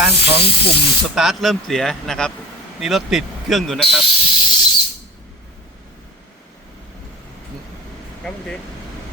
การของปุ่มสตาร์ทเริ่มเสียนะครับ นี่รถติดเครื่องอยู่นะครับ ครับโอเค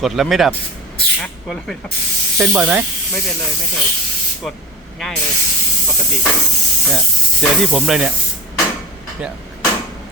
กดแล้วไม่ดับนะกดแล้วไม่ครับเป็นบ่อยไหมไม่เป็นเลยไม่เคยกดง่ายเลยปกติเนี่ยเจอที่ผมเลยเนี่ยเนี่ย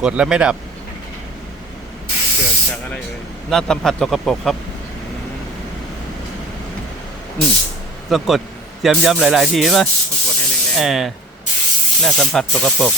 กดแล้วไม่ดับเกิดจากอะไรเอ่ยหน้าสัมผัสสกปรกครับ อืมต้องกดย้ำๆหลาย ๆ ทีใช่ไหม ต้องกดให้แรงแอร์หน้าสัมผัสสกปรก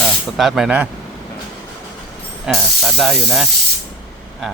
อ่าสตาร์ทใหม่นะอ่าสตาร์ทได้อยู่นะอ่า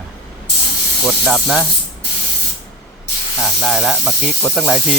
กดดับนะอ่าได้แล้วเมื่อกี้กดตั้งหลายที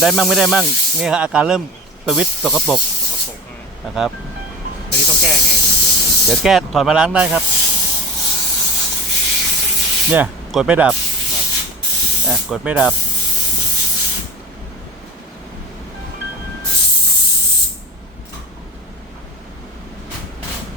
ได้มั่งไม่ได้มั่งนี่ครับอาการเริ่มสวิตช์สกปรกๆสกปรกนะนะครับ อันนี้ต้องแก้ไงเดี๋ยวแก้ถอดมาล้างได้ครับ เนี่ยกดไม่ดับอะกดไม่ดับ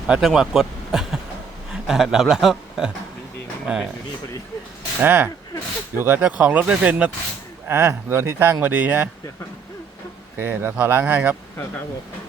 หาจังหวะกด อะดับแล้วดีๆมันเป็นอยู่นี่พอดีอะอยู่กับเจ้าของรถไม่เป็นมาอะโดนที่ช่างพอดีฮะโอเคเดี๋ยวถอดล้างให้ครับ ครับผม